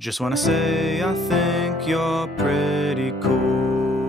Just wanna say I think you're pretty cool.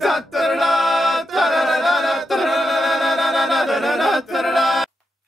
Have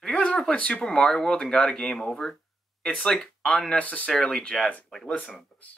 you guys ever played Super Mario World and got a game over? It's like unnecessarily jazzy. Like, listen to this.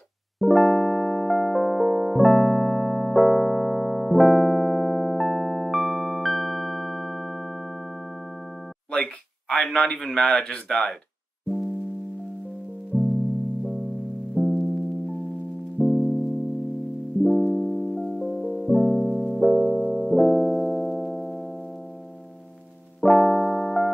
Like, I'm not even mad, I just died.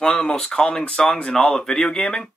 One of the most calming songs in all of video gaming?